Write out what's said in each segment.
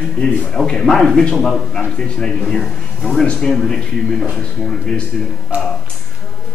Anyway, okay, my name is Mitchell Mote, I'm extension agent here, and we're going to spend the next few minutes this morning visiting uh,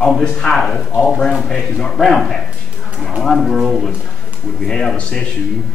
on this title, All Brown Patches Aren't Brown Patch. Now, why in the world would, would we have a session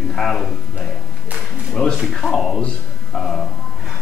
entitled that? Well, it's because uh,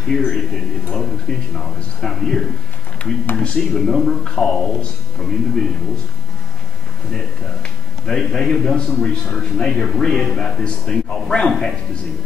here at the, at the local extension office this time of year, we, we receive a number of calls from individuals that uh, they, they have done some research and they have read about this thing called brown patch disease.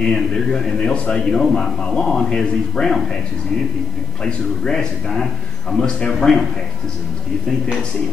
And they're going and they'll say, you know, my, my lawn has these brown patches in it. Places where grass is dying, I must have brown patch disease. Do you think that's it?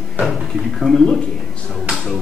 Could you come and look at it? So, so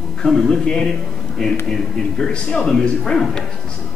we'll come and look at it, and, and, and very seldom is it brown patch disease.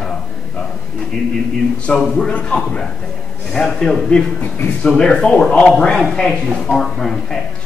Uh, uh, in, in, in, so we're going to talk about that and how to tell the difference. So therefore, all brown patches aren't brown patch.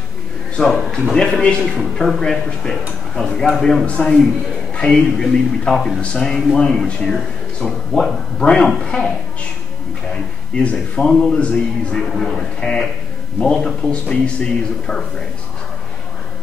So, some definitions from a turfgrass perspective, because we've got to be on the same page, we're going to need to be talking the same language here. So, what brown patch, okay, is a fungal disease that will attack multiple species of turf grasses.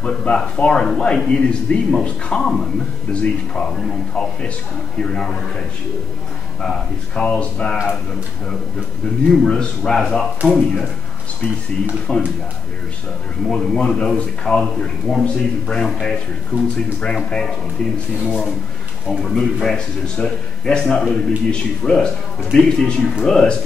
But by far and away, it is the most common disease problem on tall fescue here in our location. Uh, it's caused by the, the, the, the numerous Rhizoctonia species of fungi. There's uh, there's more than one of those that cause it. There's a warm season brown patch, there's a cool season brown patch, and you tend to see more on, on Bermuda grasses and such. That's not really a big issue for us. The biggest issue for us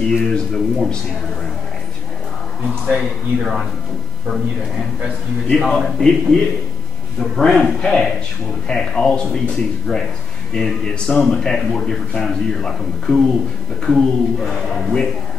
is the warm season brown patch. Did you say either on Bermuda and fescue It, common? it, it, the brown patch will attack all species of grass. And it, some attack more different times of year, like on the cool, the cool, uh, wet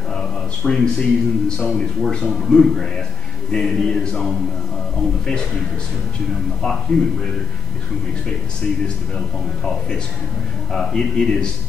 uh, spring seasons and so on. is worse on Bermuda grass than it is on uh, on the fescue and. You know, in the hot, humid weather is when we expect to see this develop on the tall fescue. Uh, it, it is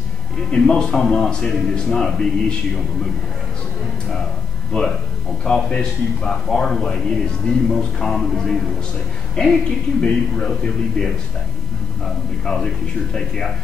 in most home lawn settings, it's not a big issue on Bermuda grass. Uh, but on tall fescue, by far and away, it is the most common disease we'll see. And it, it can be relatively devastating uh, because it can sure take out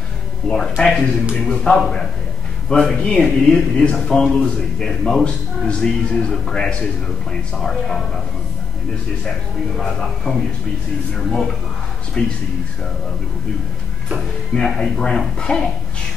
large patches, and, and we'll talk about that. But again, it is, it is a fungal disease, as most diseases of grasses and other plants are. It's caused by fungi. And this just happens to be the Rhizoctonia species. There are multiple species uh, that will do that. Now, a brown patch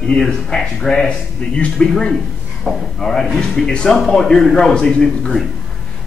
is a patch of grass that used to be green. All right, it used to be at some point during the growing season it was green.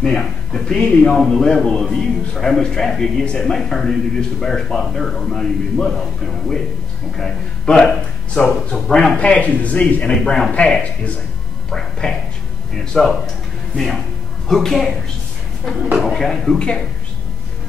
Now, depending on the level of use or how much traffic it gets, that may turn into just a bare spot of dirt or it might even be mud hole, depending on how wet. Okay, but so so brown patch and disease, and a brown patch is a brown patch. And so, now, who cares? Okay, who cares?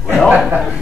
Well,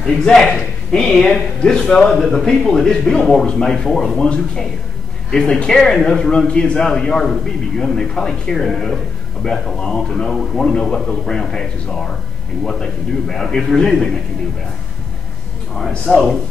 exactly. And this fella, the, the people that this billboard was made for are the ones who care. If they care enough to run kids out of the yard with a BB gun, they probably care enough about the lawn to know, want to know what those brown patches are and what they can do about it, if there's anything they can do about it. All right, so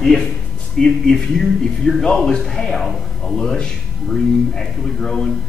if if, if you if your goal is to have a lush, green, actively growing,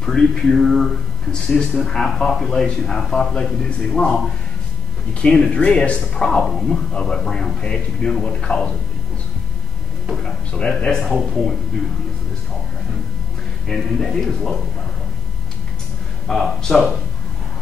pretty pure, consistent, high population, high population density lawn, you can't address the problem of a brown patch if you don't know what the cause of it is. Okay, so that, that's the whole point of doing this, this talk right here. And, and that is local, by the way. Uh, so,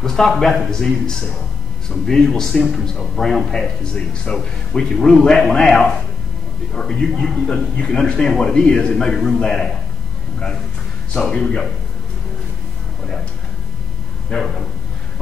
let's talk about the disease itself. Some visual symptoms of brown patch disease. So we can rule that one out, or you, you, you can understand what it is and maybe rule that out. Okay? So here we go. What happened? There we go.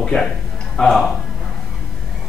Okay. Uh,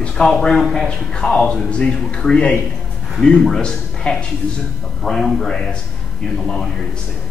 it's called brown patch because the disease will create numerous patches of brown grass in the lawn area itself.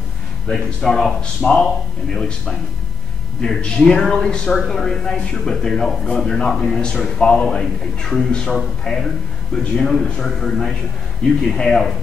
They can start off small and they'll expand. They're generally circular in nature, but they're not going, they're not going to necessarily follow a, a true circle pattern. But generally, they're circular nature. You can have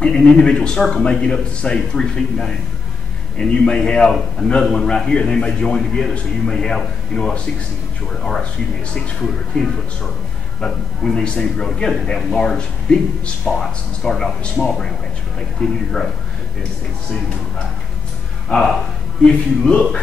an individual circle may get up to say three feet diameter, and you may have another one right here, and they may join together. So you may have you know a six inch or, or excuse me a six foot or ten foot circle. But when these things grow together, they have large, big spots. It started off as small brown patches, but they continue to grow as, as the season goes by. Uh, if you look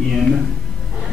in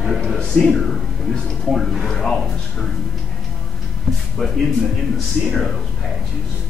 the, the center, and this is the pointer that we're all on the screen, but in the in the center of those patches,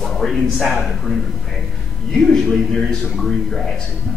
or, or inside the perimeter of the patch, usually there is some green grass in there.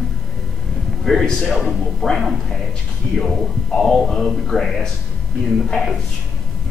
Very seldom will brown patch kill all of the grass in the patch.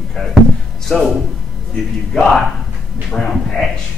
Okay, so if you've got the brown patch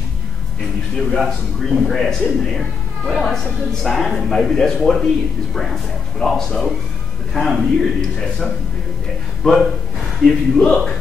and you still got some green grass in there, well, that's a good sign, and maybe that's what it is, is brown patch. But also, the time of year it is has something to do with that. But if you look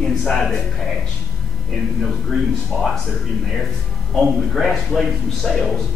inside that patch, and those green spots that are in there, on the grass blades themselves,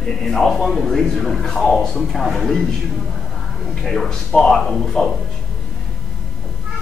and, and all fungal diseases are going to cause some kind of lesion, okay, or a spot on the foliage.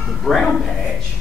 The brown patch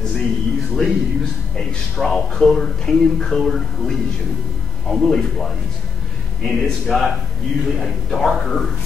disease leaves a straw-colored, tan-colored lesion on the leaf blades, and it's got usually a darker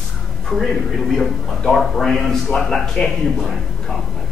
perimeter. It'll be a, a dark brown, like, like khaki brown combination.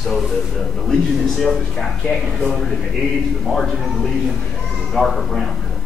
So the, the, the, lesion itself is kind of khaki colored, and the edge, the margin of the lesion is a darker brown color.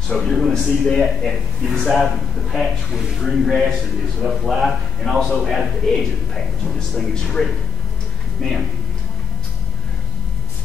So you're going to see that at, inside the patch where the green grass is left live, and also at the edge of the patch. This thing is straight. Now,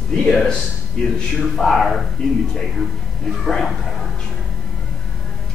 this is a surefire indicator it's brown patch.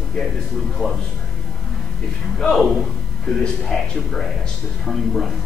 Look at this a little closer. If you go to this patch of grass that's turning brown,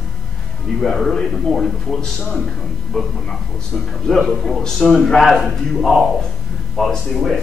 you go out early in the morning before the sun comes, but well, not before the sun comes up, but before the sun dries the dew off while it's still wet,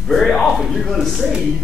very often you're going to see,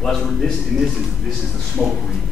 well, this, and this is this is the smoke ring.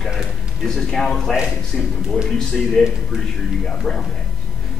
Okay, this is kind of a classic symptom. Boy, if you see that, you're pretty sure you got brown patch.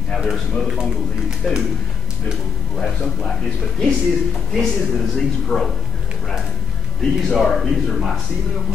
Now there are some other fungal diseases too that will, will have something like this, but this is this is the disease growth, right? These are these are mycelium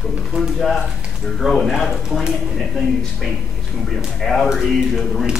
from the fungi. They're growing out of the plant, and that thing expanding. It's going to be on the outer edge of the ring.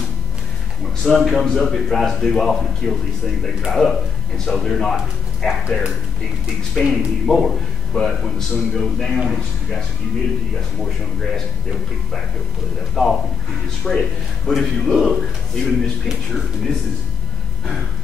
When the sun comes up, it dries to do off and it kills these things. They dry up, and so they're not out there expanding anymore. But when the sun goes down, it's, you got some humidity, you got some moisture on the grass, they'll pick back up where they left off and it spread. But if you look, even in this picture, and this is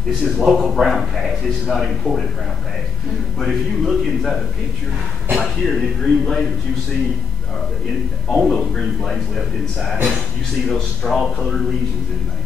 this is local brown patch. This is not imported brown patch. But if you look inside the picture, like here, in the green blades you see uh, in, on those green blades left inside, you see those straw-colored lesions in there,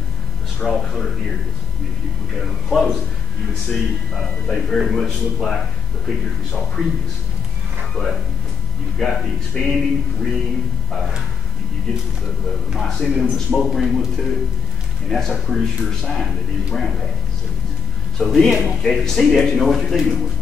the straw-colored areas. And if you look at them close, you would see uh, that they very much look like the pictures we saw previously. But you've got the expanding ring, uh, you, get the, the, the mycelium, the smoke ring with to it, and that's a pretty sure sign that it's brown patch disease. So then, okay, if you see that, you know what you're dealing with.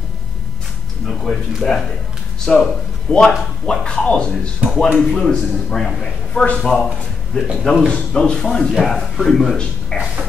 No question about that. So, what what causes what influences this brown patch? First of all, the, those those fungi are pretty much out.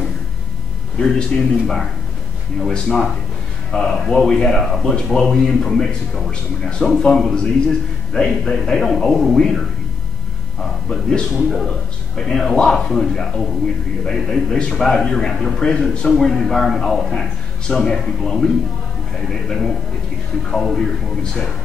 They're just in the environment. You know, it's not uh, well, we had a, a, bunch blow in from Mexico or somewhere. Now, some fungal diseases, they, they, they don't overwinter uh, but this one does. And a lot of fungi overwinter here. They, they, they survive year round. They're present somewhere in the environment all the time. Some have to be blown in. Okay, they, they won't, it gets too cold here for them to settle.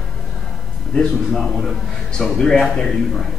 This one's not one of them. So they're out there in the ground.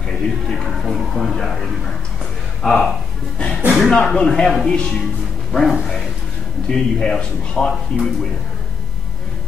Okay, these particular fungi in the ground. Uh, you're not going to have an issue with brown patch until you have some hot, humid weather.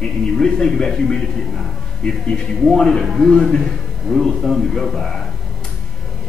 And, and you really think about humidity at night. If, if you wanted a good rule of thumb to go by,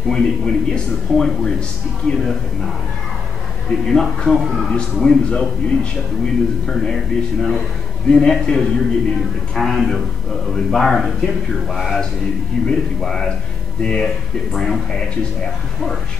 when it, when it gets to the point where it's sticky enough at night, that you're not comfortable, just the windows open, you need to shut the windows and turn the air conditioning on, then that tells you you're getting into the kind of, uh, of environment, temperature-wise and humidity-wise, that, that brown patches have to flourish.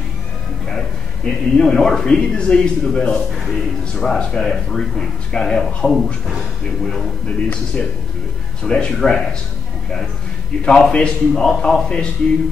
Okay? And, and, you know, in order for any disease to develop, disease to survive, it's got to have three things. It's got to have a host that will that is susceptible to it. So that's your grass. Okay, your tall fescue, all tall fescue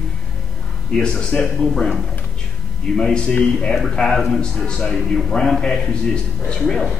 is susceptible brown patch. You may see advertisements that say, you know, brown patch resistant. That's relative.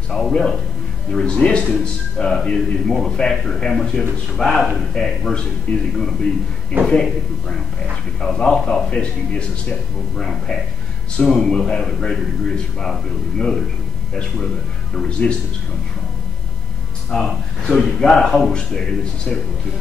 It's all relative. The resistance uh, is, is, more of a factor of how much of it survives an attack versus is it going to be infected with brown patch because all tall fescue is susceptible to brown patch. Some will have a greater degree of survivability than others. That's where the, the resistance comes from. Um, so you've got a host there that's susceptible to it,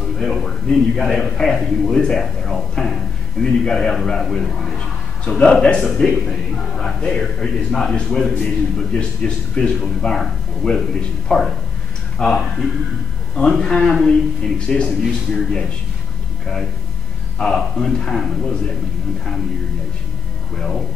so that'll work. Then you've got to have a pathogen, well, it's out there all the time, and then you've got to have the right weather conditions. So that, that's the big thing right there. It's not just weather conditions, but just, just the physical environment or weather conditions part of it. Uh, untimely and excessive use of irrigation. Okay, uh, untimely. What does that mean? Untimely irrigation. Well,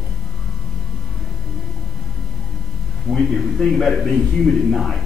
we, if we think about it being humid at night,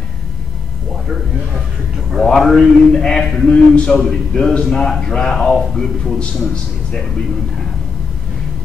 watering in the afternoon so that it does not dry off good before the sun sets, that would be untimely.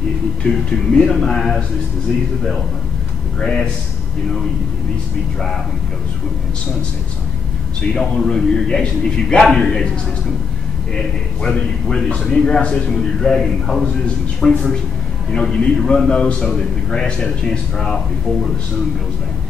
If, to, to minimize this disease development, the grass you know, it needs to be dry when it goes, when the sun sets on it. So you don't want to ruin your irrigation. If you've got an irrigation system, eh, eh, whether you, whether it's an in-ground system, whether you're dragging hoses and sprinklers, you know, you need to run those so that the grass has a chance to dry off before the sun goes down.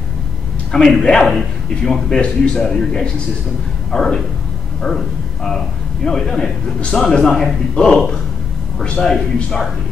I mean, in reality, if you want the best use out of the irrigation system, early, early. Uh, you know, it doesn't have, the sun does not have to be up per se for you start these.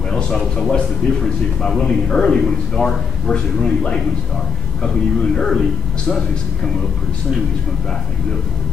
Well, so, so what's the difference if by running it early when it's dark versus running late when it's dark? Because when you run it early, the sun's going to come up pretty soon. It's going to dry things up for you.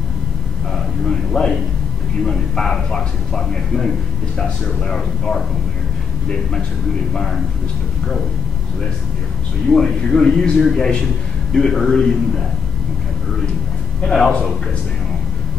Uh, you're running it late. If you run it 5 o'clock, 6 o'clock in the afternoon, it's got several hours of dark on there. That makes a good environment for this stuff to grow. So that's the difference. So you want to, if you're going to use irrigation, do it early in the day. Okay, early in the day. And that also cuts down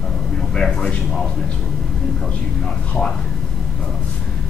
on, uh, you know, evaporation loss and that sort of thing because you're not hot. Uh,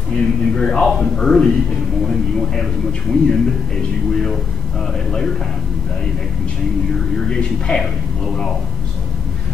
and, and very often, early in the morning, you won't have as much wind as you will uh, at later times in the day, and that can change your irrigation pattern, blow it off.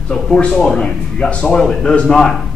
So, so poor soil drainage. If you got soil that does not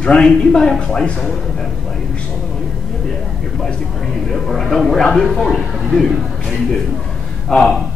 drain, anybody have clay soil? Have clay or soil here? Yeah, everybody stick their hand up, or don't worry, I'll do it for you. If you do, okay, you do. Um,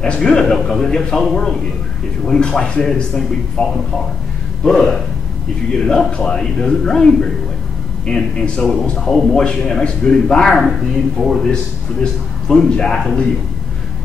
that's good though, because it helps hold the world together. If it wasn't clay there, this thing would be falling apart. But if you get enough clay, it doesn't drain very well. And, and so it wants to hold moisture and it makes a good environment then for this for this fungi to live.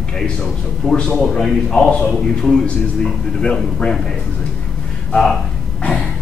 Okay, so so poor soil drainage also influences the, the development of brown patch disease. Uh,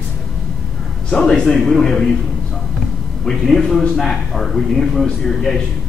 some of these things we don't have any influence on. We can influence nat or we can influence irrigation.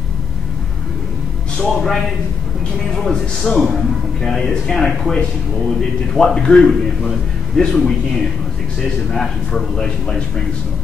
Soil drainage, can influence it some, okay? It's kind of questionable. It, to what degree we can influence. This one we can influence. Excessive nitrogen fertilization late spring and summer.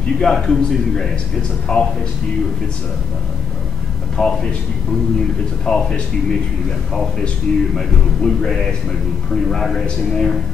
If you've got a cool season grass, if it's a tall fescue, or if it's a, a, a tall fescue blend, if it's a tall fescue mixture, you've got tall fescue, maybe a little bluegrass, maybe a little perennial ryegrass in there.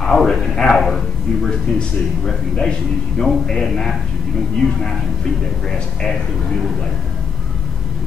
I reckon our University of Tennessee recommendation is you don't add nitrogen, you don't use nitrogen to feed that grass after the middle of April.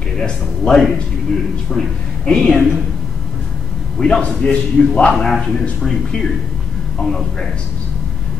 Okay, that's the latest you can do it in the spring. And we don't suggest you use a lot of nitrogen in the spring period on those grasses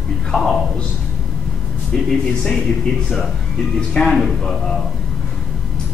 because it, it, it's, it, it's, uh, it, it's kind of, uh, uh,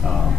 uh,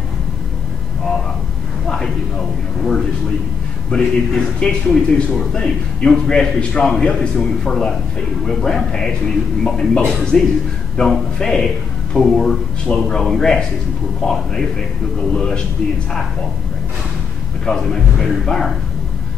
uh well, I hate to know, you know, the words just leave me. But it, it, it's a catch-22 sort of thing. You want the grass to be strong and healthy so you can fertilize the field. Well, brown patch and, and most diseases don't affect poor, slow-growing grasses and poor quality. They affect the, the lush, dense, high-quality grasses because they make a better environment.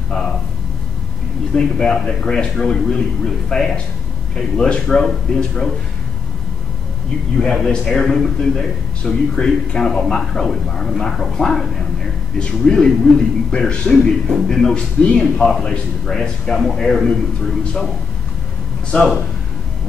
Uh, you think about that grass growing really, really fast. Okay, lush growth, dense growth you, you have less air movement through there, so you create kind of a micro environment, microclimate down there. It's really, really better suited than those thin populations of grass, got more air movement through them and so on. So,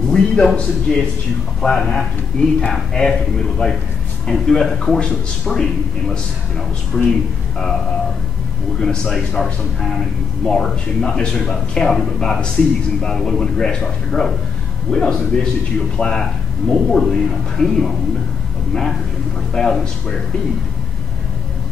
we don't suggest that you apply nitrogen anytime after the middle of April. And throughout the course of the spring, unless, you know, the spring, uh, uh, we're going to say start sometime in March, and not necessarily by the calendar, but by the season, by the way when the grass starts to grow. We don't suggest that you apply more than a pound of nitrogen per thousand square feet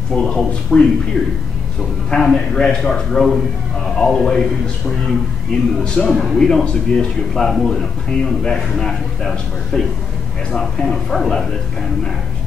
for the whole spring period. So from the time that grass starts growing uh, all the way through the spring into the summer, we don't suggest you apply more than a pound of actual nitrogen per thousand square feet. That's not a pound of fertilizer, that's a pound of nitrogen.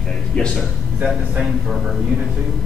Okay? Yes, sir. Is that the same for Bermuda too?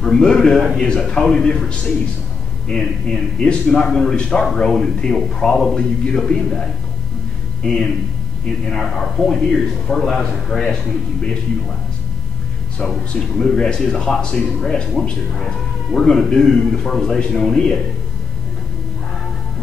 Bermuda is a totally different season. And, and it's not going to really start growing until probably you get up into April. And and, and our, our point here is to fertilize the grass when it can best utilize. So since Bermuda grass is a hot season grass, a warm season grass, we're going to do the fertilization on it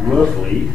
roughly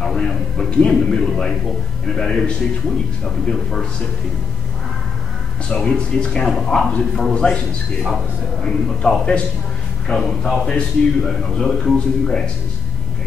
around begin the middle of April and about every six weeks up until the first of September. So it's it's kind of the opposite fertilization schedule Opposite. I mean, of tall fescue. Because on tall fescue uh, and those other cool season grasses,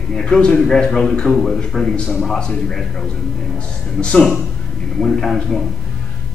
you know, cool season grass grows in cool weather, spring and summer. Hot season grass grows in, in, the, in the summer. In the wintertime, it's going.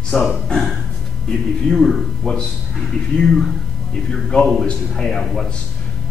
So, if, if you were what's if you if your goal is to have what's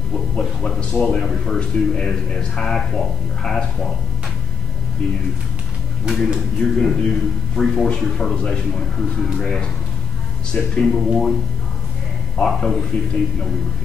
what, what, what the soil now refers to as, as high quality or highest quality, then we're gonna you're gonna do three fourths of your fertilization on cool season grass September one, October fifteenth, November fifteenth.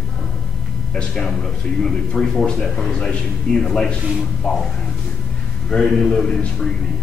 That's kind of rough. So you're to do three-fourths of that fertilization in the late summer, fall time period. Very little of it in the spring then.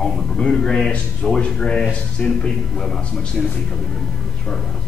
On the Bermuda grass, zoysia grass, centipede, well, not so much centipede because it's fertilizer.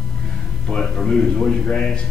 But Bermuda zoysia grass,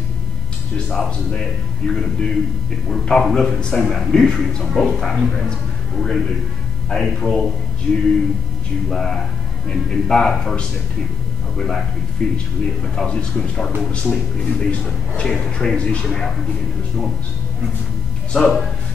just the opposite of that. You're going to do, we're talking roughly the same amount of nutrients on both types of grass. But we're going to do April, June, July, and, and by the first September. We'd like to be finished with it because it's going to start going to sleep. It needs a chance to transition out and get into its dormancy. Mm-hmm. So, I-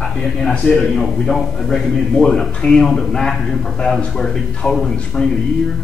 and, I said, you know, we don't recommend more than a pound of nitrogen per thousand square feet total in the spring of the year.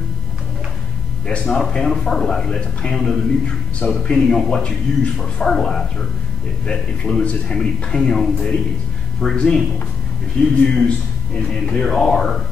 That's not a pound of fertilizer, that's a pound of the nutrient. So depending on what you use for fertilizer, it, that influences how many pounds that is. For example, if you use, and, and there are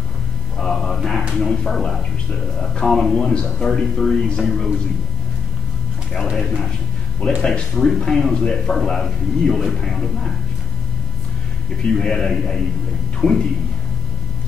uh, nitrogen only fertilizers, the, a common one is a 3300. Okay, all it has nitrogen. Well, that takes three pounds of that fertilizer to yield a pound of nitrogen. If you had a, a, a 20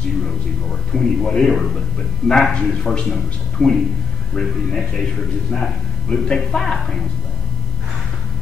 zero zero or 20 whatever, but, but nitrogen is first number, so 20 in that case represents nitrogen. Well, it would take five pounds of that.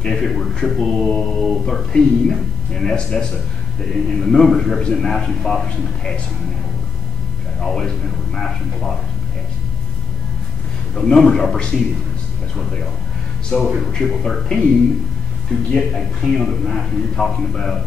Okay, if it were triple 13, and that's that's a, and the numbers represent nitrogen, phosphorus, and potassium in that order. Okay, always in that order, nitrogen, phosphorus, and potassium. The numbers are percentages. That's what they are. So if it were triple 13, to get a pound of nitrogen, you're talking about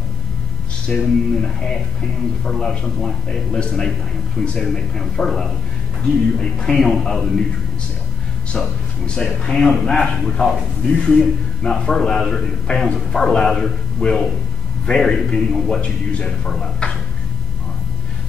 seven and a half pounds of fertilizer, something like that, less than eight pounds, between seven and eight pounds of fertilizer, give you a pound of the nutrient itself. So when we say a pound of nitrogen, we're talking nutrient, not fertilizer, and the pounds of fertilizer will vary depending on what you use as a fertilizer.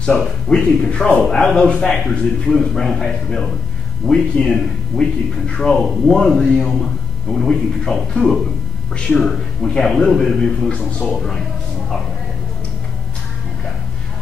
So we can control, out of those factors that influence brown patch development, we can, we can control one of them, and we can control two of them for sure. We can have a little bit of influence on soil drainage.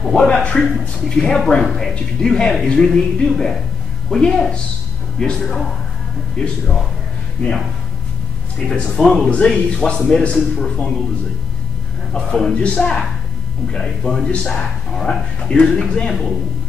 We'll. Well, what about treatments? If you have brown patch, if you do have it, is there anything you can do about it? Well, yes. Yes, there are. Yes, there are. Now, if it's a fungal disease, what's the medicine for a fungal disease? A fungicide. Okay, fungicide. All right. Here's an example of one.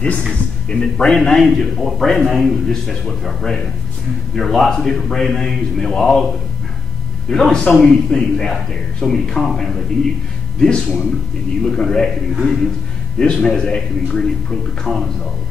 This is, the brand names, boy, brand names are just, that's what they are, brand names. There are lots of different brand names, and they'll all, there's only so many things out there, so many compounds they can use. This one, and you look under active ingredients, this one has active ingredient propiconazole.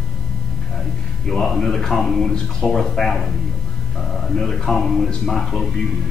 Okay. You'll, another common one is chlorothalonil. Uh, another common one is myclobutanil.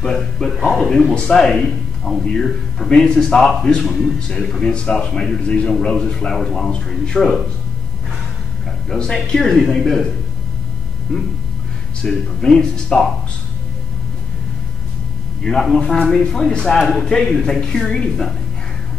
But but all of them will say on here prevents and stops. This one says it prevents and stops major disease on roses, flowers, lawns, trees, and shrubs. Okay. Doesn't say it cures anything, does it? Hmm? It says it prevents and stops. You're not going to find many fungicides that will tell you that they cure anything,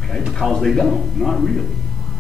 okay? Because they don't, not really.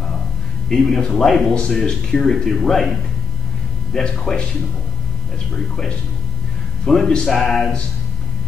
Uh, even if the label says curative rate, that's questionable. That's very questionable. Fungicides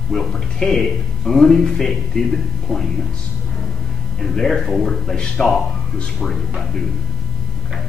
will protect uninfected plants, and therefore they stop the spread by doing it. Okay?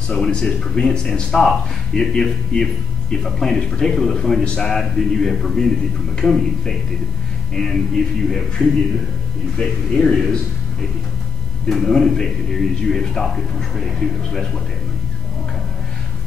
So when it says prevents and stops, if, if, if, if a plant is protected with a fungicide, then you have prevented it from becoming infected. And if you have treated infected areas, then the uninfected areas, you have stopped it from spreading to them. So that's what that means. Okay.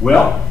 Well,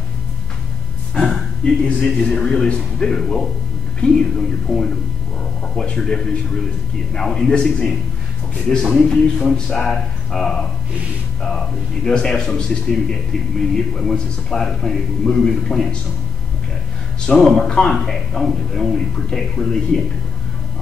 is it, is it realistic to do it? Well, it depends on your point of, or, or what's your definition of realistic is. Now, in this example, okay, this is an infused fungicide. Uh, it, uh, it does have some systemic activity, meaning it, once it's applied to the plant, it will move in the plant some. Okay. Some of them are contact only. They only protect where they hit.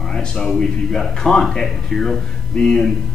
Right. So if you've got contact material, then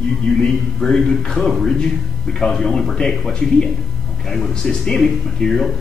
you, you need very good coverage because you only protect what you hit. Okay. With a systemic material,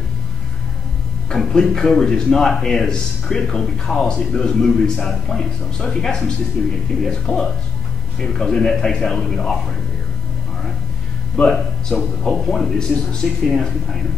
complete coverage is not as critical because it does move inside the plant. So, so if you got some systemic activity, that's a plus. Okay, because then that takes out a little bit of operator error. All right. But so the whole point of this is a 16 ounce container,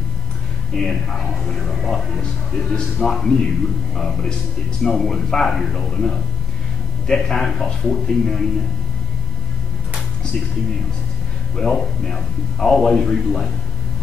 and I don't know whenever I bought this. This is not new, uh, but it's it's no more than five years old enough. At that time, it cost 14.99. 16 ounces. Well, now I always read the label.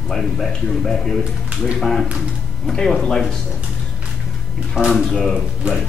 The label's back here on the back of it. Very fine print. I'm gonna tell you what the label says in terms of rate.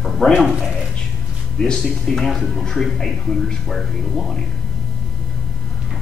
For brown patch, this 16 ounces will treat 800 square feet of lawn area.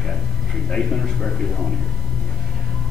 Okay, treat 800 square feet of lawn area.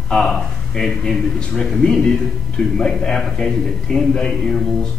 Uh, and, and it's recommended to make the applications at 10-day intervals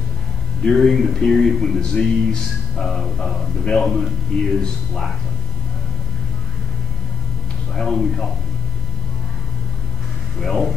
during the period when disease uh, uh, development is likely. So how long we talking? Well,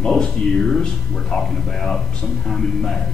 Most years, we're talking about sometime in May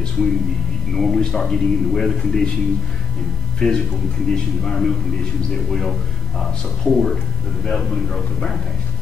is when we normally start getting into weather conditions and physical conditions, environmental conditions that will uh, support the development and growth of pasture.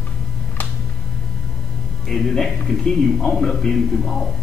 And then that can continue on up into August.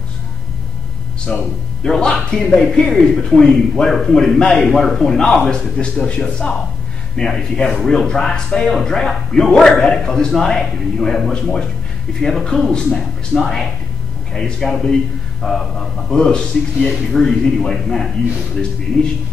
So there are a lot of 10-day periods between whatever point in May and whatever point in August that this stuff shuts off. Now, if you have a real dry spell, or drought, you don't worry about it because it's not active and you don't have much moisture. If you have a cool snap, it's not active. Okay, it's got to be uh, above 68 degrees anyway at night usually for this to be an issue.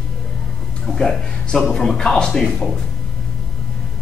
Okay, so from a cost standpoint,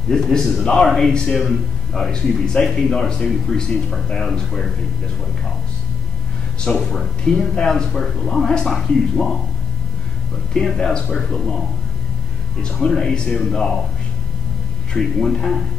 this, this is $1.87, uh, excuse me, it's $18.73 per thousand square feet. That's what it costs. So for a 10,000 square foot lawn, that's not a huge lawn, but 10,000 square foot lawn, it's $187 to treat one time.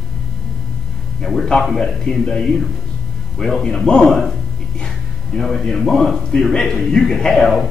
Now we're talking about at 10 day intervals. Well, in a month, you know, in a month, theoretically, you could have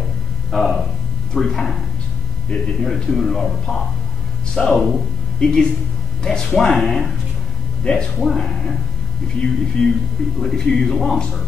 uh, three times at, at nearly $200 a pop. So it gets, that's why, that's why if you, if you, if you use a lawn service,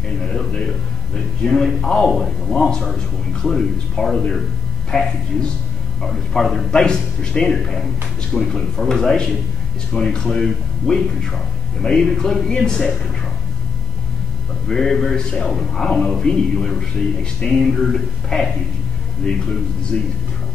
okay, now they, they generally always, the lawn service will include as part of their packages or as part of their basic, their standard package, it's going to include fertilization, it's going to include weed control. It may even include insect control. But very, very seldom, I don't know if any of you'll ever see a standard package that includes disease control.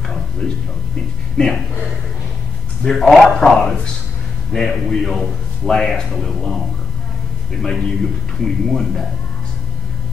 Because disease control is Now, there are products that will last a little longer. It may give you up to 21 days.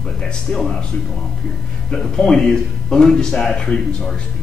But that's still not a super long period. But the point is, fungicide treatments are expensive.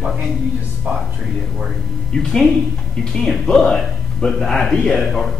Why can't you just spot treat it where you? You can, you can, but but the idea, or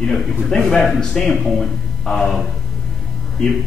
you know, if we think about it from the standpoint of if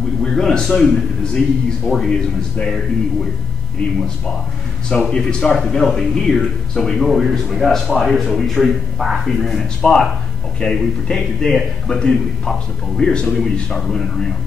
we, are going to assume that the disease organism is there anywhere, in any one spot. So if it starts developing here, so we go over here, so we got a spot here, so we treat five feet around that spot. Okay, we protected that, but then it pops up over here, so then we start running around.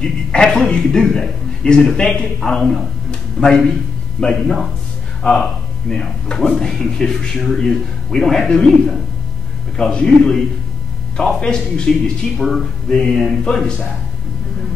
You, you, absolutely, you can do that. Is it effective? I don't know. Maybe, maybe not. Uh, now, the one thing is for sure is we don't have to do anything because usually tall fescue seed is cheaper than fungicide.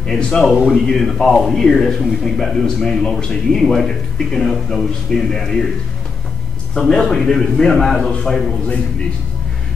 And so when you get in the fall of the year, that's when we think about doing some annual overseeding anyway to picking up those thinned out areas. Something else we can do is minimize those favorable disease conditions.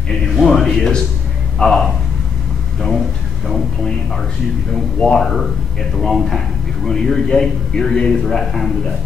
And, and one is uh, don't don't plant or excuse me, don't water at the wrong time. If we're going to irrigate, irrigate at the right time of the day.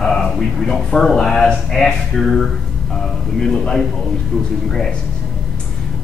Uh, we, we don't fertilize after uh, the middle of April in school season grasses.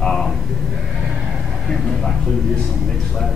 Um, I can't remember if I included this on the next slide.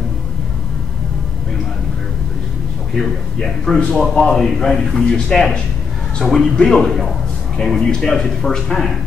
Okay, here we go. Yeah, improve soil quality and drainage when you establish it. So when you build a yard, okay, when you establish it the first time,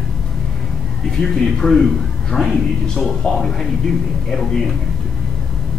if you can improve drainage and soil quality, how do you do that? Add organic matter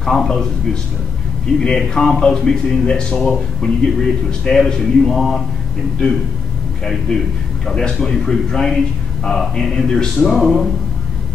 Compost is good stuff. If you can add compost, mix it into that soil when you get ready to establish a new lawn, then do it. Okay, do it. Because that's going to improve drainage. Uh, and, and there's some,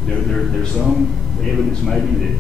there, there, there's some evidence maybe that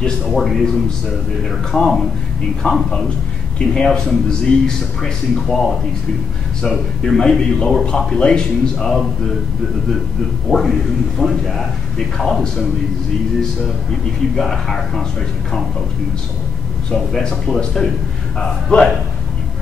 just the organisms that, that are common in compost can have some disease suppressing qualities to them. So there may be lower populations of the, the, the, the organism, the fungi, that causes some of these diseases uh, if you've got a higher concentration of compost in the soil. So that's a plus too. Uh, but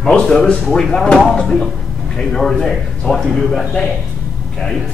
most of us have already got our lawns built. Okay, they're already there. So what can we do about that? Okay,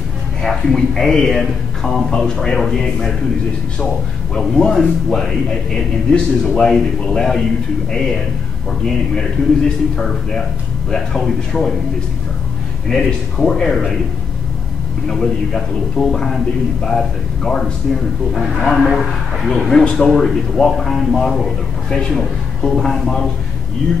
how can we add compost or add organic matter to an existing soil? Well, one way, and, and this is a way that will allow you to add organic matter to an existing turf without, without totally destroying the existing turf. And that is to core aerate it. You know, whether you've got the little pull behind deal, you buy it at the garden center and pull behind the lawnmower, or the little rental store to get the walk behind model or the professional pull behind models, you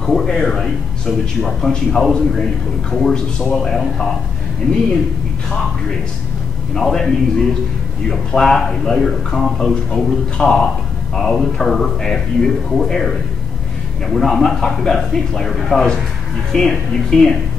core aerate so that you are punching holes in the ground, you're putting cores of soil out on top, and then you top dress. And all that means is you apply a layer of compost over the top of the turf after you have core aerated. Now we're not. I'm not talking about a thick layer because you can't. You can't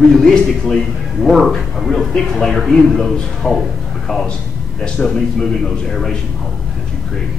realistically work a real thick layer into those holes because that stuff needs to move in those aeration holes that you create.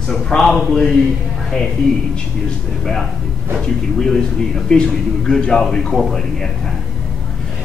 So probably half inch is about what you can realistically and efficiently do a good job of incorporating at a time.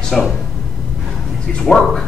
So it's work.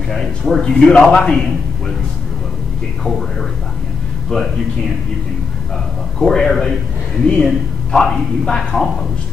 Okay, it's work. You can do it all by hand. Well, you can't core aerate by hand, but you can you can uh, core aerate, and then you, you buy compost.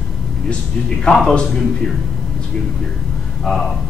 Just, just compost is good material. It's good material. Uh,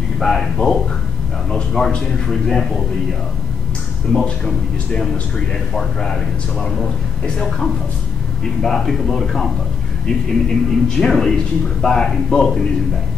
you can buy it in bulk. Uh, most garden centers, for example, the uh, the mulch company just down the street at Park Drive, and sell a lot of mulch. They sell compost. You can buy a pick a load of compost. You, and, and, and generally, it's cheaper to buy it in bulk than it is in bags.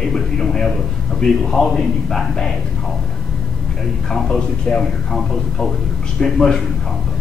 Okay, but if you don't have a, a vehicle to haul it in, you buy bags and haul it. Okay, you compost the composted compost the poultry, spent mushroom compost.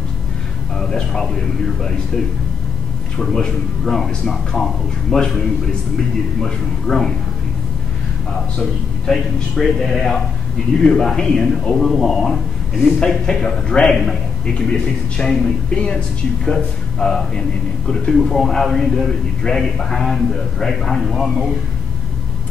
Uh, that's probably a manure base too. It's where mushrooms are grown. It's not compost for mushrooms, but it's the media that mushrooms are grown in. Uh, so you, you, take and you spread that out, and you do it by hand over the lawn, and then take take a, a drag mat. It can be a piece of chain link fence that you cut uh, and, and, and, put a two or four on either end of it. And you drag it behind, uh, drag behind your lawnmower.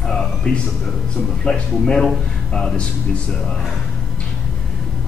Uh, a piece of the, some of the flexible metal. Uh, this this uh,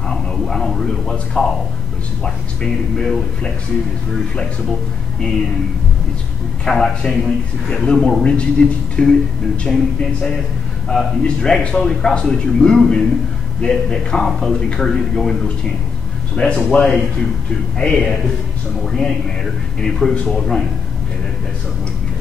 I don't know I don't really know what it's called, but it's like expanded metal. It's flexible. It's very flexible, and it's kind of like chain link. It's got a little more rigidity to it than the chain link fence has. Uh, just drag it slowly across so that you're moving that, that compost encourages it to go into those channels. So that's a way to, to add some organic matter and improve soil drainage. Okay, that, that's something we can do.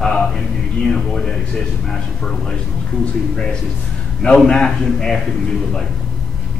Uh, and, and, again, avoid that excessive nitrogen fertilization. Those cool season grasses, no nitrogen after the middle of April.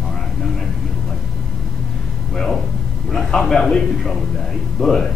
All right, no after the middle of April. Well, we're not talking about weed control today, but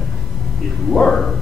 if we were,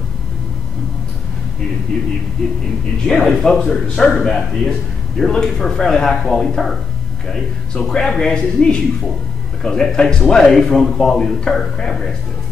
and, if, if, if, and generally folks that are concerned about this, they're looking for a fairly high quality turf. Okay, so crabgrass is an issue for them because that takes away from the quality of the turf. Crabgrass does.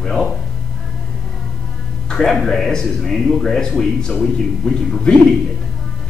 Well, crabgrass is an annual grass weed, so we can we can prevent it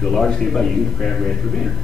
to a large extent by using the crabgrass preventer.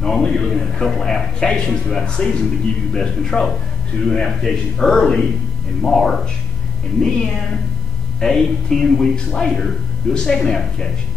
Normally, you're looking at a couple of applications throughout the season to give you the best control. To do an application early in March, and then eight, ten weeks later, do a second application.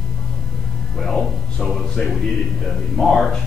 Well, so let's say we did it uh, in March,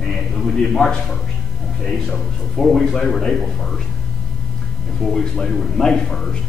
and we did March 1st. Okay, so, so four weeks later we're at April 1st, and four weeks later we're at May 1st,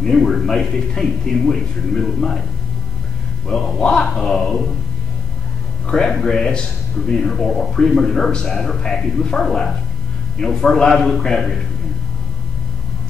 and then we're May 15th, 10 weeks, in the middle of May. Well, a lot of crabgrass preventer or, or pre-emergent herbicides are packaged with fertilizer. You know, fertilizer with crabgrass preventer.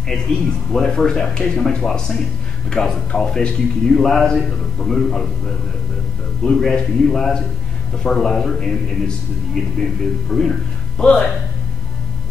It's easy. Well, that first application makes a lot of sense because the tall fescue can utilize it, the, the, the, the, the bluegrass can utilize it, the fertilizer, and, and you get the benefit of the preventer. But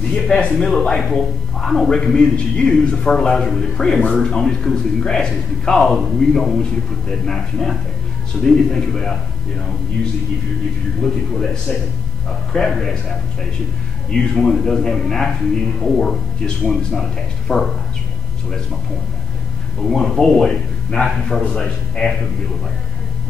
you get past the middle of April, I don't recommend that you use a fertilizer with a pre-emerge on these cool season grasses because we don't want you to put that nitrogen out there. So then you think about, you know, using if you're if you're looking for that second uh, crabgrass application, use one that doesn't have any nitrogen in it, or just one that's not attached to fertilizer. So that's my point right there. But we want to avoid nitrogen fertilization after the middle of April.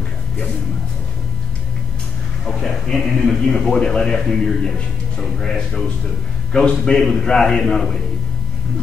Okay, yep. Okay, and, and then again, avoid that late afternoon irrigation. So the grass goes to goes to bed with a dry head, not a wet head.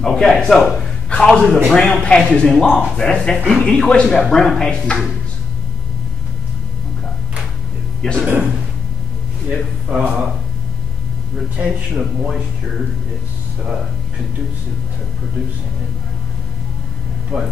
Okay, so causes of brown patches in lawns. That's, that's any, any, question about brown patch disease? Okay. Yes, sir. If uh, retention of moisture is uh, conducive to producing it, but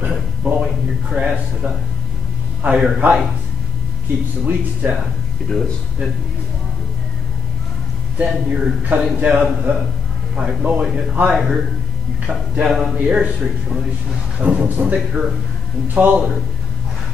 mowing your grass at a higher height keeps the weeds down. It does. It, then you're cutting down the, by mowing it higher, you cut down on the air circulation because it's thicker and taller.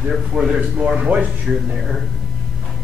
Therefore, there's more moisture in there.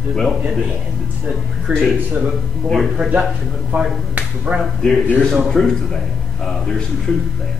Well, it, it creates to, a more there, productive environment for brown. There, there's so, some truth to that. Uh, there's some truth to that.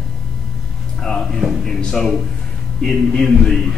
Uh, and, and so, in in the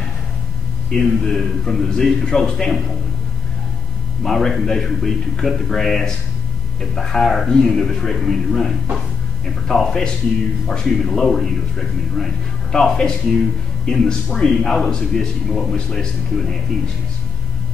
in the from the disease control standpoint, my recommendation would be to cut the grass at the higher end of its recommended range. And for tall fescue, or excuse me, the lower end of its recommended range. For tall fescue, in the spring, I would suggest you mow it much less than two and a half inches.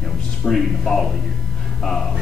You know, it's the spring and the fall of the year. Uh,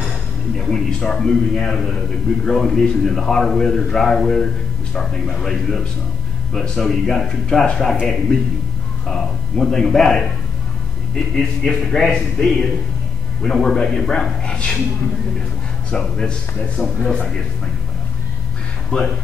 when you start moving out of the, the good growing conditions into the hotter weather, drier weather, we start thinking about raising it up some. But so you got to try to strike a happy medium. Uh, one thing about it, it, if the grass is dead, we don't worry about getting brown patch. so that's that's something else I guess to think about. But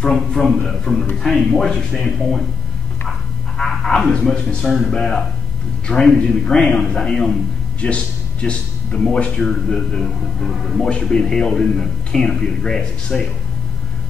from from the from the retaining moisture standpoint, I, am as much concerned about drainage in the ground as I am just just the moisture, the, the, the, the moisture being held in the canopy of the grass itself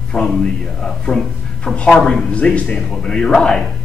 from the uh, from from harboring the disease standpoint. But you're right.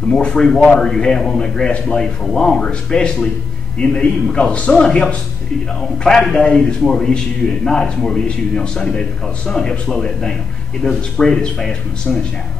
The more free water you have on that grass blade for longer, especially in the evening, because the sun helps. You know, on cloudy days it's more of an issue. At night it's more of an issue than on sunny days because the sun helps slow that down. It doesn't spread as fast when the sun shines.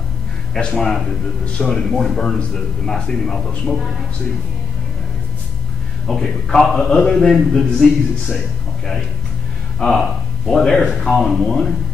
That's why the, the, the, sun in the morning burns the, the mycelium off those smoke See. Okay, but uh, other than the disease itself, okay. Uh, boy, there's a common one.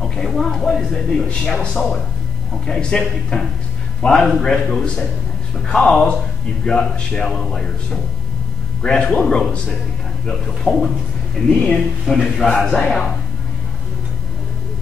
Okay, why? What is that deal? Shallow soil. Okay, septic tanks. Why does the grass grow in septic tanks? Because you've got a shallow layer of soil. Grass will grow in septic tanks up to a point, and then when it dries out,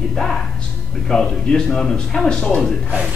it dies because there's just not enough. How much soil does it take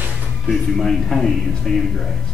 to, to maintain a stand of grass?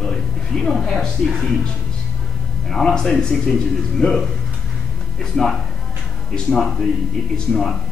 Well, if you don't have six inches, and I'm not saying six inches is enough, it's not. It's not the. It, it's not.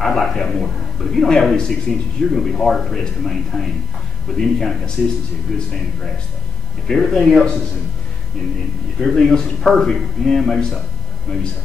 I'd like to have more, but if you don't have at least six inches, you're going to be hard pressed to maintain with any kind of consistency a good stand of grass. Stuff. If everything else is in, in, in, if everything else is perfect, yeah, maybe so, maybe so.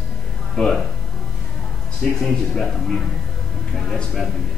But six inches is about the minimum. Okay, that's about the minimum.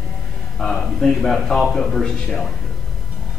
Uh, you think about a tall cup versus shallow cup.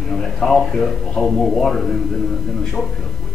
You know, that tall cup will hold more water than, than, a, than a short cup will.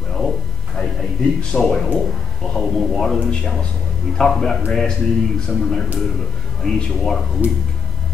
Well, a, a, deep soil will hold more water than a shallow soil. We talk about grass needing somewhere in the neighborhood of an inch of water per week,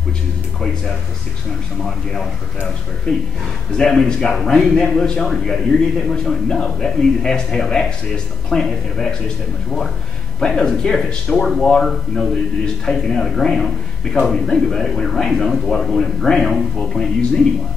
which is equates out to 600 some odd gallons per thousand square feet. Does that mean it's got to rain that much on it? You got to irrigate that much on it? No, that means it has to have access. The plant has to have access to that much water. The Plant doesn't care if it's stored water, you know, that is taken out of the ground, because when you think about it, when it rains on it, the water going in the ground, well, the plant uses anyway.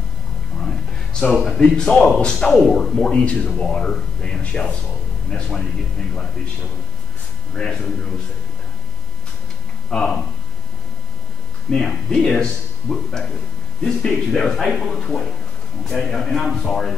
All right? So a deep soil will store more inches of water than a shallow soil. And that's why you get things like this showing grass doesn't grow second um, Now, this, this picture, that was April the 12th. Okay, and I'm sorry.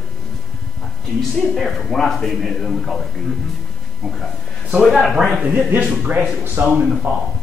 Can you see it there from where I stand there? It doesn't look all that good. Mm-hmm. Okay. So we got a branch, and this was grass that was sown in the fall.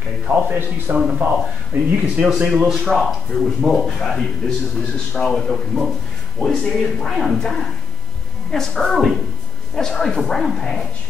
Okay, tall fescue sown in the fall. And you can still see the little straw. There was mulch right here. This is this is straw with open mulch. Well, this area is brown dying. That's early. That's early for brown patch.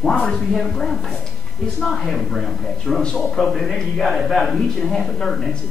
Why would it be having brown patch? It's not having brown patch. Run soil probe in there, you got about an inch and a half of dirt, and that's it.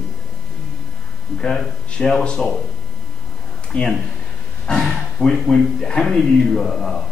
Okay? Shallow soil. And when, when how many of you uh, uh,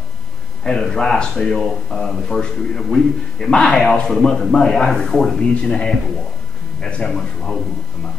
had a dry spell uh, the first you know, we in my house for the month of May I recorded an inch and a half of water. That's how much for the whole month of May.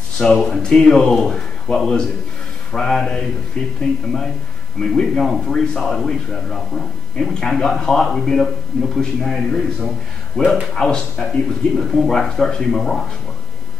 So until what was it, Friday the fifteenth of May? I mean, we'd gone three solid weeks without a drop and we kind of got hot. We've been up, you know, pushing 90 degrees. So, well, I was. Uh, it was getting to the point where I could start seeing my rocks work.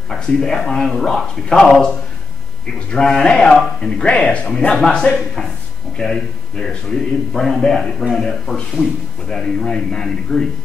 I could see the outline of the rocks because it was drying out in the grass. I mean, that was my septic tank okay, there. So it, it browned out. It browned out first week without any rain, 90 degrees.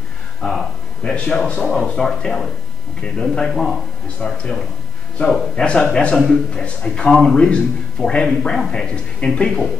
Uh, that shallow soil starts start telling. Okay, it doesn't take long. It starts telling. So that's a that's a that's a common reason for having brown patches. And people,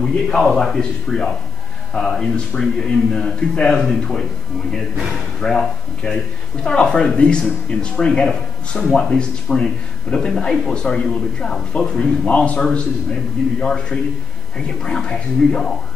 we get calls like this is pretty often. Uh, in the spring, in uh, 2012, when we had the drought, okay, we started off fairly decent in the spring, had a somewhat decent spring, but up into April it started getting a little bit dry. When folks were using lawn services and they were getting their yards treated, they get brown patches in their yard.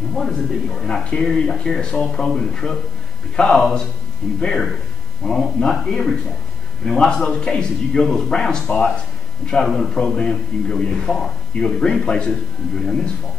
And what is the deal? And I carry I carry a soil probe in the truck because invariably, well, not every time, but in lots of those cases, you go to those brown spots and try to run a down, you can go yet far. You go to the green places, you go down this far.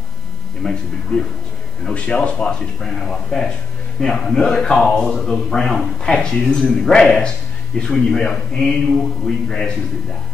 It makes a big difference. And those shallow spots just brown out a lot faster. Now, another cause of those brown patches in the grass is when you have annual weed grasses that die.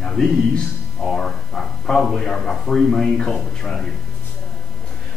Now, these are, are probably our, our, three main culprits right here.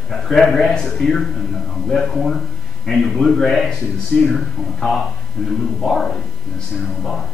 Got crabgrass up here in the, on the left corner, annual bluegrass in the center on the top, and then little barley in the center on the bottom.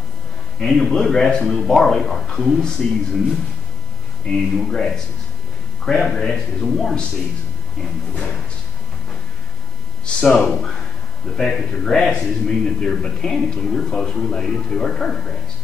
Annual bluegrass and little barley are cool season annual grasses. Crabgrass is a warm season annual grass. So, the fact that they're grasses mean that they're botanically they're closely related to our turf grasses.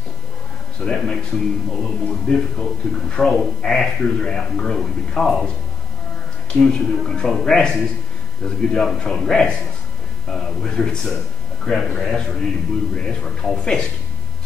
So that makes them a little more difficult to control after they're out and growing because chemistry that will control grasses does a good job of controlling grasses, uh, whether it's a, a crabgrass or any bluegrass or a tall fescue.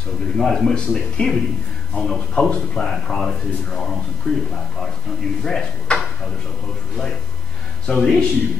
So there's not as much selectivity on those post-applied products as there are on some pre-applied products in the grass world. because they're so closely related. So the issue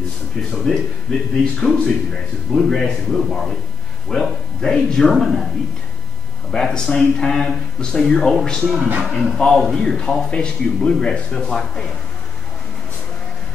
is, okay, so thi- thi- these cool season grasses, bluegrass and little barley, well, they germinate about the same time. Let's say you're overseeding in the fall of the year, tall fescue and bluegrass, stuff like that.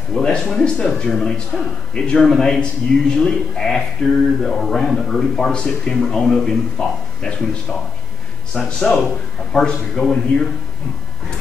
Well, that's when this stuff germinates too. It germinates usually after the, or around the early part of September on up in the fall. That's when it starts. So, so a person could go in here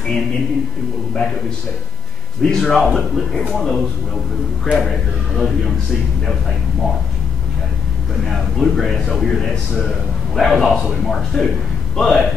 and, and, and we'll back up this second. These are all, look, look, every one of those, well, the crabgrass, for those of you on the season, that was taken in March. Okay? But now the bluegrass over here, that's, uh, well, that was also in March too. But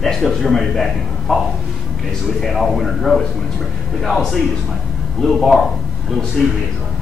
that stuff's germinated back in the fall. Okay, so it's had all winter grow. It's when it's. Look all the seed this way. Little barley, little seed heads on.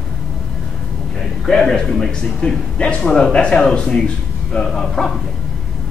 Okay, crabgrass can make seed too. That's what. Those, that's how those things uh, uh, propagate.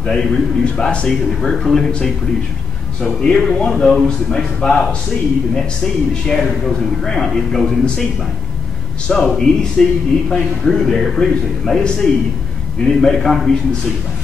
They reproduce by seed, and they're very prolific seed producers. So every one of those that makes a viable seed, and that seed, the shatter that goes into the ground, it goes in the seed bank. So any seed, any plant that grew there previously that made a seed, then it made a contribution to the seed bank.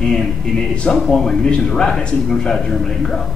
And, and at some point, when conditions are right, that seed's going to try to germinate and grow.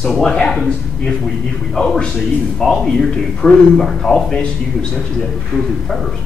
So what happens if we if we overseed in the fall of the year to improve our tall fescue and such as that was true the first?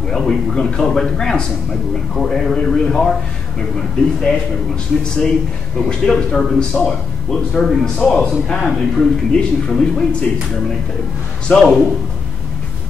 Well, we, we're going to cultivate the ground some. Maybe we're going to core aerate it really hard. Maybe we're going to dethatch. Maybe we're going to slit seed. But we're still disturbing the soil. Well, disturbing the soil sometimes improves conditions for these weed seeds to germinate too. So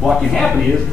what can happen is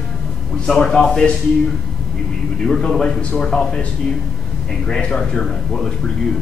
we sow our tall fescue. We, we, we do our cultivation. We sow our tall fescue, and grass starts germinating. Well, it looks pretty good.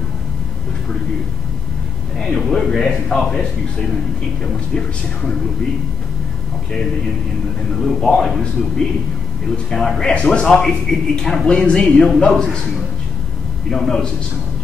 Looks pretty good. Annual bluegrass and tall fescue season, you can't tell much difference in a little bitty. Okay, in the, in, in the, in the little barley, when it's little bitty, it looks kind of like grass. So it's all, it, it, it kind of blends in. You don't notice it so much. You don't notice it so much.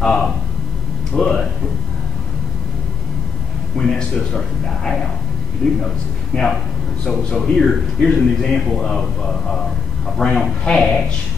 Uh, but when that stuff starts to die out, you do notice it. Now, so so here here's an example of uh, uh, a brown patch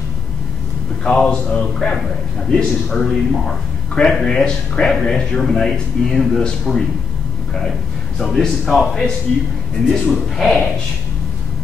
because of crabgrass. Now this is early in March. Crabgrass crabgrass germinates in the spring. Okay, so this is called fescue, and this was a patch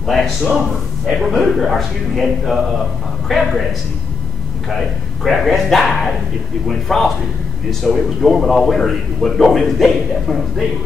last summer had removed, or excuse me, had uh, uh, crabgrass in. Okay, crabgrass died. It, it went frosted, and so it was dormant all winter. It wasn't dormant; it was dead. That plant was dead.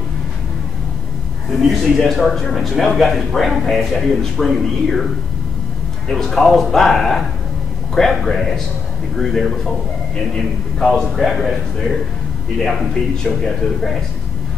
The new seeds that started germinating. So now we've got this brown patch out here in the spring of the year. It was caused by crabgrass that grew there before, and, and because the crabgrass was there, it outcompeted, choked out the other grasses.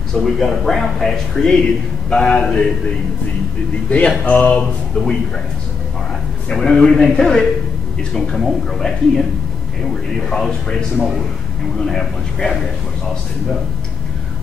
So we've got a brown patch created by the, the, the, the, death of the weed grass. All right. And we don't do anything to it, it's going to come on, grow back in, okay, we're, it'll probably spread some more, and we're going to have a bunch of crabgrass when it's all said and done.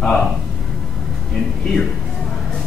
Uh, and here,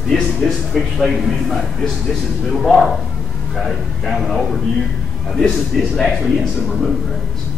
this this picture mid-May. This this is Little Barley, okay, kind of an overview. Now this is this is actually in some removed grass.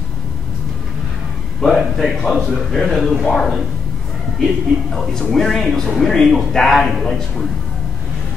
But take a close look, there's that little barley. It, it, oh, it's a winter annual, so winter annuals die in the late spring.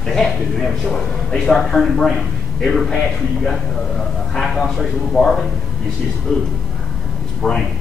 They have to, they have a choice. They start turning brown. Every patch where you got a, a high concentration of little barley, it's just, ooh, it's brown.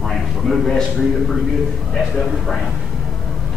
Brown. Remove grass grew up pretty good. That stuff is brown.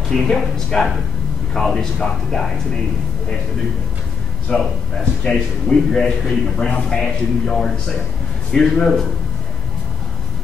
Can't help it, it's got to, because it's got to die. It's an annual. It has to do that. So that's the case of weed grass creating a brown patch in the yard itself. Here's another one.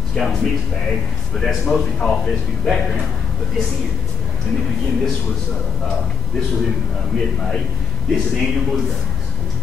It's of a mixed bag, but that's mostly tall fescue background. But this here, and then again, this was uh, uh, this was in uh, mid-May. This is annual bluegrass.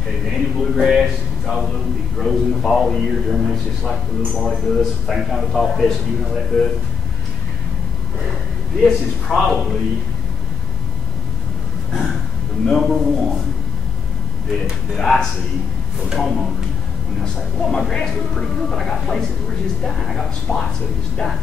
Okay, the annual bluegrass, it's all little, it grows in the fall of the year, germinates just like the little barley does, same kind of tall fescue and all that does. This is probably the number one that, that I see from homeowners when I say, well, my grass looks pretty good, but I got places where it's just dying. I got spots that it's dying.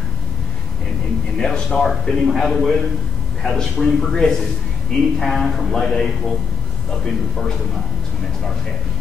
And, and, and that'll start depending on how the weather, how the spring progresses, anytime from late April up into the first of May is when that starts happening.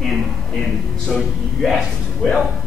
And and so you ask them, well,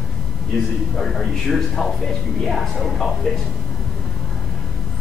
is it, are, are you sure it's tall fescue? Yeah, I tall fescue.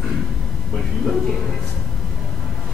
But if you look at it,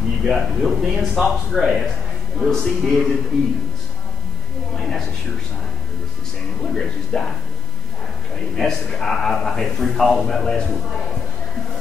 you've got little stalks of grass, little seed heads at the ends. Man, that's a sure sign that is saying bluegrass is dying. Okay, and that's the, I, I, I had three calls about last week.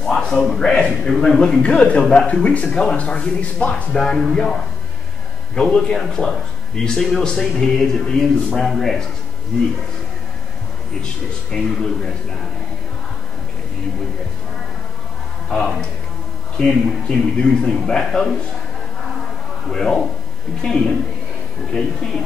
Well, I sowed my grass, everything was looking good till about two weeks ago, and I started getting these spots dying in the yard. Go look at them close. Do you see little seed heads at the ends of the brown grasses? Yes. It's, it's annual bluegrass dying. Okay, annual bluegrass. Um, Can, can we do anything about those? Well, you can. Okay, you can.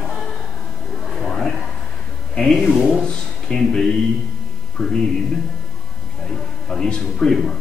All right. Annuals can be prevented okay, by the use of a pre-emerge.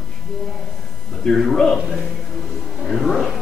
But there's a rub there. There's a rub.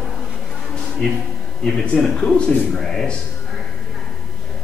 If, if it's in a cool season grass,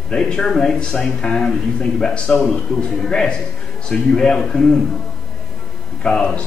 they germinate at the same time that you think about sowing those cool season grasses. So you have a conundrum because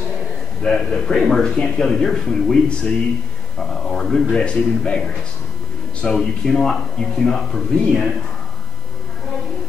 the, the pre-emerge can't tell the difference between a weed seed uh, or a good grass seed and a bad grass seed. So you cannot you cannot prevent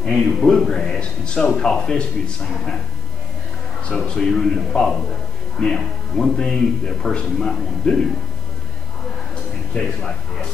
annual bluegrass and sow tall fescue at the same time. So so you're running a problem there. Now, one thing that a person might want to do in a case like that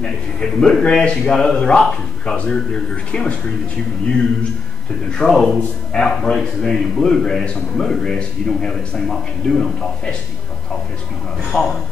now, if you have a mood grass, you got other options because there, there, there's chemistry that you can use to control outbreaks of annual bluegrass on mood grass. You don't have that same option doing on tall fescue tall fescue is not a pollen.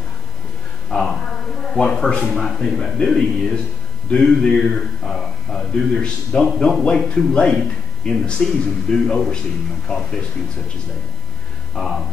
Uh, what a person might think about doing is do their uh, uh, do their don't don't wait too late in the season to do overseeding on tall fescue such as that. Um,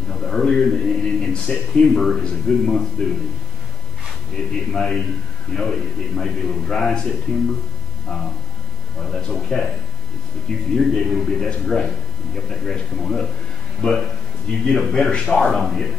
you know, the earlier in, in, in September is a good month to do it. It, it may, you know, it, it, may be a little dry in September. Um, well, that's okay. If, if you can irrigate a little bit, that's great. You help that grass come on up. But you get a better start on it,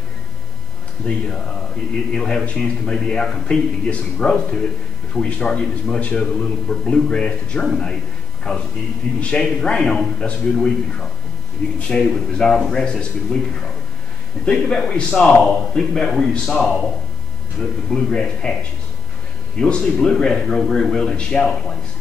the uh, it, will have a chance to maybe outcompete and get some growth to it before you start getting as much of the little bluegrass to germinate. Because if you can shade the ground, that's a good weed control. If you can shade it with desirable grass, that's a good weed control. And think about where you saw, think about where you saw the, the bluegrass patches. You'll see bluegrass grow very well in shallow places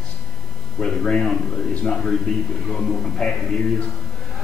where the ground is not very deep, grow in more compacted areas.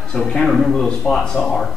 So kind of remember where those spots are.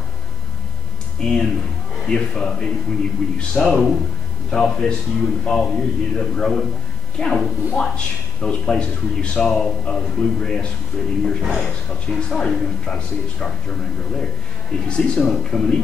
And if, uh, when you when you sow the tall fescue in the fall year, you get up growing, kind of watch those places where you saw uh, the bluegrass in years past. Because chances are you're going to try to see it start to germinate and grow there. If you see some of it coming in,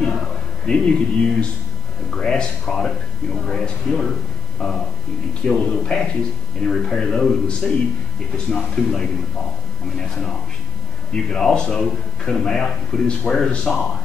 then you could use a grass product, you know, grass killer, uh, and kill the little patches and then repair those with seed if it's not too late in the fall. I mean, that's an option. You could also cut them out and put in squares of sod.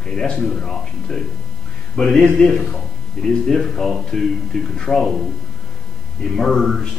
Okay, that's another option too. But it is difficult. It is difficult to, to control emerged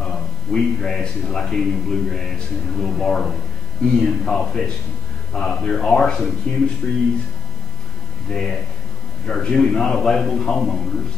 uh, weed grasses like annual bluegrass and little barley in tall fescue. Uh, there are some chemistries that are generally not available to homeowners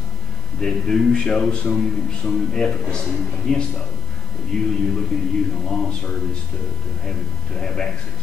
that do show some some efficacy against those. But usually you're looking at using a lawn service to, to have to have access to.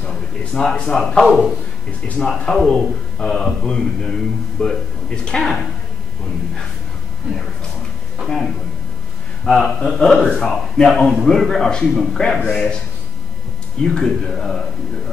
So it's not it's not total it's, it's not total uh, gloom and doom, but it's kind of gloom and doom. Never thought kind of gloom. Uh, other call now on grass, or excuse me, on crabgrass you could, uh,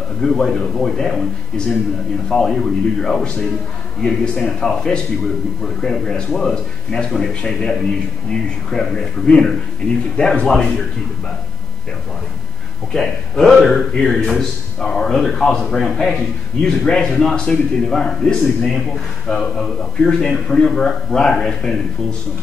a good way to avoid that one is in the, in the fall year when you do your overseeding, you get a good stand of tall fescue where, where the crabgrass was, and that's going to help shade that and use, use your crabgrass preventer, and you could, that was a lot easier to keep it by. That was a lot easier. Okay, other areas or other causes of brown patches, use of grass is not suited to the environment. This is an example of, a pure standard perennial ryegrass planted in full sun.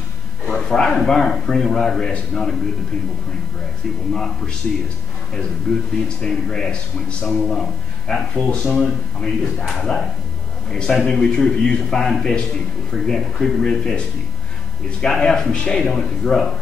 For, our environment, perennial ryegrass is not a good dependable perennial grass. It will not persist as a good dense stand grass when it's sown alone. Out in full sun, I mean, it just dies out. Okay, same thing will be true if you use a fine fescue, for example, creeping red fescue. It's got to have some shade on it to grow.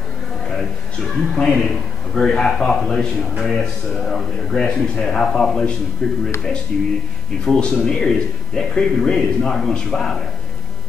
Okay, so if you planted a very high population of grass, uh, or grass mix had a high population of creeping red fescue in in full sun areas, that creeping red is not going to survive out there.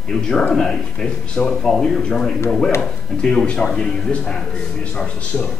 It'll germinate, sow it fall year, it'll germinate grow well until we start getting into this time period. It starts to suffer.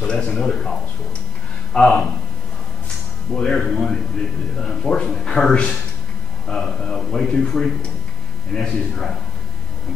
So that's another cause for it. Um, well, there's one that, that unfortunately occurs uh, uh, way too frequently, and that's just drought.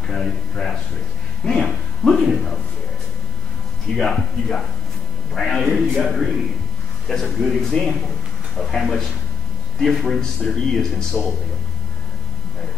Okay, drought stress. Now, looking at those, you got you got brown here, you got green. That's a good example of how much difference there is in soil health.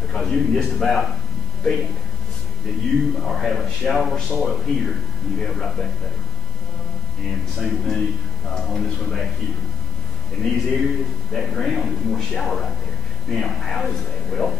Because you can just about bet that you are have a shallower soil here than you have right back there. And the same thing uh, on this one back here. In these areas, that ground is more shallow right there. Now, how is that? Well,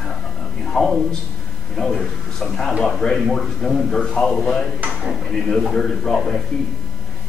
uh, in homes, you know, there's sometimes a lot of grading work is done, dirt's hauled away, and then the other dirt is brought back in.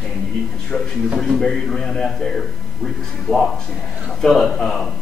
And you get construction debris buried around out there, bricks and blocks. And a fella uh,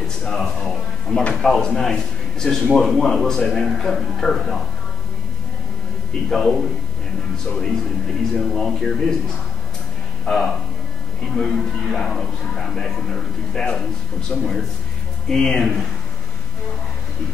it's, uh, uh, I'm not gonna call his name, since there's more than one, I will say his name, the company, the Turf Dog. He told, and, and so he's in, he's in the lawn care business. Uh, he moved here, I don't know, sometime back in the early two thousands from somewhere, and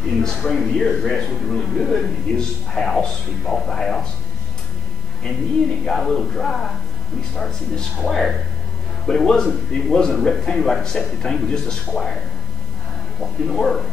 in the spring of the year, the grass looked really good his house, he bought the house, and then it got a little dry, and he started seeing this square. But it wasn't, it wasn't a rectangle like a septic tank, it was just a square. What in the world?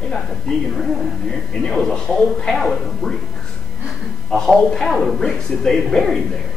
They got to digging around down there, and there was a whole pallet of bricks. A whole pallet of bricks that they had buried there.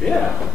Yeah.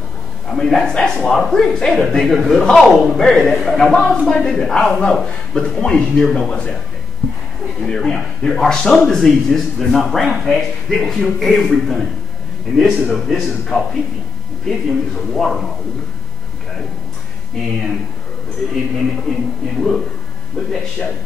I mean, that's that's a lot of bricks. They had to dig a good hole to bury that. Now, why would somebody do that? I don't know. But the point is, you never know what's out there. You never know. There are some diseases that are not brown patch that will kill everything. And this is a this is called pythium. And pythium is a water mold. Okay. And and, and, and, and look, look at that shape.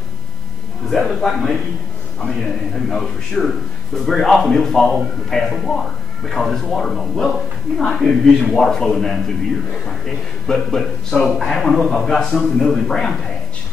Does that look like maybe? I mean, and who knows for sure, but very often it'll follow the path of water because it's a water. Well, you know, I can envision water flowing down through here, like. But but so I don't know if I've got something other than brown patch.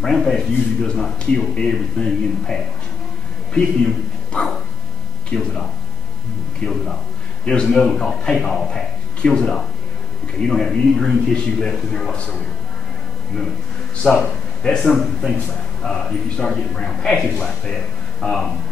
Brown patch usually does not kill everything in the patch. Pythium kills it all. Kills it all. There's another one called take all patch. Kills it all. Okay, you don't have any green tissue left in there whatsoever. So that's something to think about. Uh, if you start getting brown patches like that, um,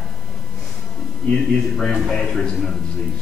is, it brown patch or is it another disease?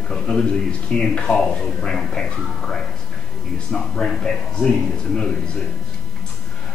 Because other diseases can cause those brown patches of grass. And it's not brown patch disease, it's another disease.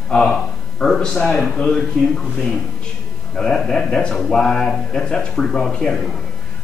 Uh, herbicide and other chemical damage. Now that, that that's a wide, that's, that's a pretty broad category.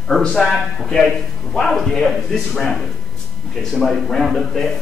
Herbicide, okay, why would you have this? Is Roundup. Okay, somebody round up that.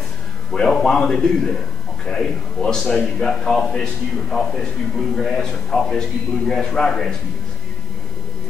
Well, why would they do that? Okay, well, let's say you've got tall fescue or tall fescue bluegrass or tall fescue bluegrass ryegrass.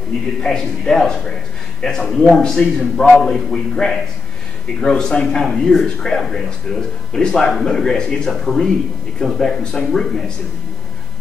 And you get patches of dallisgrass. That's a warm season broadleaf weed grass. It grows same time of year as crabgrass does, but it's like Bermuda grass. It's a perennial. It comes back from the same root mass every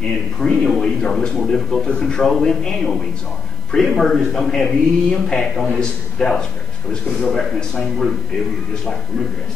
year. And perennial weeds are much more difficult to control than annual weeds are. Pre-emergence don't have any impact on this dallisgrass because it's going to go back from that same root every year, just like Bermuda grass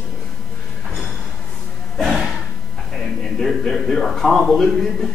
does. And, and there, there, there are convoluted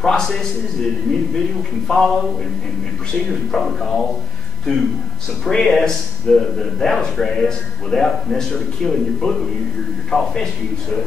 processes that an individual can follow and, and, and procedures and protocols to suppress the, the dallisgrass without necessarily killing your blue, your, your, tall fescue and such.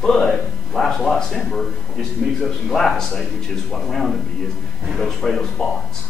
But life's a lot simpler. Just to mix up some glyphosate, which is what Roundup is, and go spray those spots.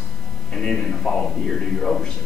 And then in the fall of the year, do your overseed.